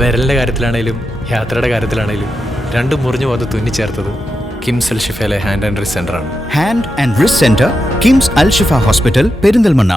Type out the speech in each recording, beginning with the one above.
വിരലിന്റെ കാര്യത്തിലാണേലും യാത്രയുടെ കാര്യത്തിലാണേലും രണ്ടും മുറിഞ്ഞു പോകാതെ തുന്നിച്ചേർത്തത് കിംസ് അൽ ഷിഫയിലെ ഹാൻഡ് ആൻഡ് റിസ് ആണ്. Hand and wrist centre KIMS Al Shifa hospital Perinthalmanna.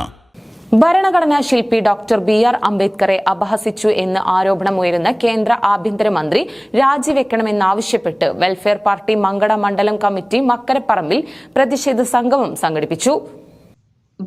ഭരണഘടനാ ശില്പി ഡോക്ടർ ബി ആർ അംബേദ്കറെ അപഹസിച്ചു എന്ന് ആരോപണമുയരുന്ന കേന്ദ്ര ആഭ്യന്തരമന്ത്രി രാജിവെക്കണമെന്നാവശ്യപ്പെട്ട് വെൽഫെയർ പാർട്ടി മങ്കട മണ്ഡലം കമ്മിറ്റി മക്കരപ്പറമ്പിൽ പ്രതിഷേധ സംഗമം സംഘടിപ്പിച്ചു.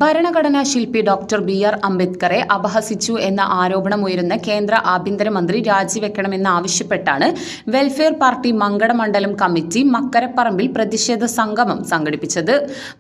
ഭരണഘടനാ ശില്പി ഡോക്ടർ ബി ആർ അംബേദ്കറെ അപഹസിച്ചു എന്ന ആരോപണമുയരുന്ന കേന്ദ്ര ആഭ്യന്തരമന്ത്രി രാജിവെക്കണമെന്നാവശ്യപ്പെട്ടാണ് വെൽഫെയർ പാർട്ടി മങ്കട മണ്ഡലം കമ്മിറ്റി മക്കരപ്പറമ്പിൽ പ്രതിഷേധ സംഗമം സംഘടിപ്പിച്ചത്.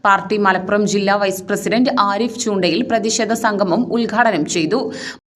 പാർട്ടി മലപ്പുറം ജില്ലാ വൈസ് പ്രസിഡന്റ് ആരിഫ് ചൂണ്ടയിൽ പ്രതിഷേധ സംഗമം ഉദ്ഘാടനം ചെയ്തു.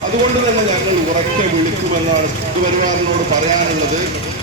അതുകൊണ്ട് തന്നെ ഞങ്ങൾ ഉറക്കെ വിളിക്കുമെന്നാണ് പരിവാറിനോട് പറയാനുള്ളത്.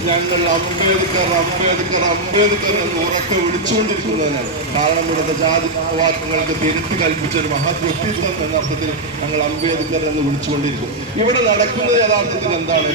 ഞങ്ങൾ അംബേദ്കർ അംബേദ്കർ അംബേദ്കർ എന്ന് ഉറക്കെ വിളിച്ചുകൊണ്ടിരിക്കുന്നതിനാണ്. കാരണം ഇവിടുത്തെ ജാതി വാക്യങ്ങൾക്ക് തിരുത്തി കൽപ്പിച്ച ഒരു മഹത് വ്യക്തിത്വം എന്ന അർത്ഥത്തിൽ ഞങ്ങൾ അംബേദ്കർ എന്ന് വിളിച്ചുകൊണ്ടിരിക്കും. ഇവിടെ നടക്കുന്നത് യഥാർത്ഥത്തിൽ എന്താണ്?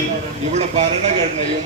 ഇവിടെ ഭരണഘടനയും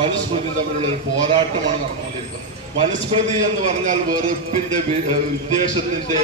മനുസ്മൃതിയും തമ്മിലുള്ള ഒരു പോരാട്ടമാണ് നടന്നുകൊണ്ടിരിക്കുന്നത് മനുസ്മൃതി എന്ന് പറഞ്ഞാൽ വെറുപ്പിന്റെ വിദ്വേഷത്തിന്റെ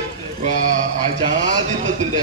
ജാതിത്വത്തിന്റെ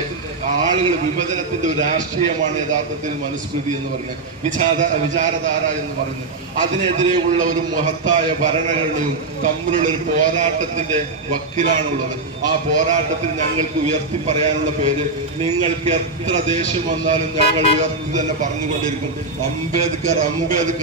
ആളുകൾ വിഭജനത്തിന്റെ ഒരു രാഷ്ട്രീയമാണ് യഥാർത്ഥത്തിൽ മനുസ്മൃതി എന്ന് പറയുന്നത്. വിചാര വിചാരധാര എന്ന് പറയുന്നത്. അതിനെതിരെയുള്ള ഒരു മഹത്തായ ഭരണഘടനയും തമ്മിലുള്ള ഒരു പോരാട്ടത്തിന്റെ വക്കിലാണുള്ളത്. ആ പോരാട്ടത്തിൽ ഞങ്ങൾക്ക് ഉയർത്തി പറയാനുള്ള പേര് നിങ്ങൾക്ക് എത്ര ദേഷ്യം വന്നാലും ഞങ്ങൾ ഉയർത്തി തന്നെ പറഞ്ഞുകൊണ്ടിരിക്കും. അംബേദ്കർ അംബേദ്കർ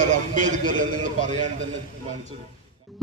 പറയാൻ തന്നെ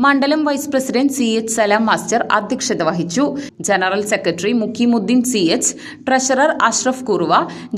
മണ്ഡലം vice president C H Salam master അധ്യക്ഷത വഹിച്ചു. General secretary Mukkimuddeen C H treasurer Ashraf Kuruva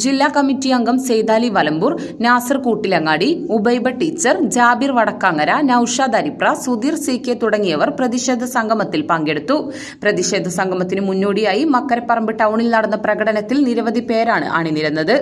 ജില്ലാ കമ്മിറ്റി അംഗം Saithali Valamboor Nasar Koottilangadi Ubaiba teacher Jabir Vadakkangara Noushad Aripra Sudheer C K തുടങ്ങിയവർ പ്രതിഷേധ സംഗമത്തിൽ പങ്കെടുത്തു. പ്രതിഷേധ സംഗമത്തിന് മുന്നോടിയായി മക്കരപ്പറമ്പ് ടൗണിൽ നടന്ന പ്രകടനത്തിൽ നിരവധി പേരാണ് അണിനിരന്നത്.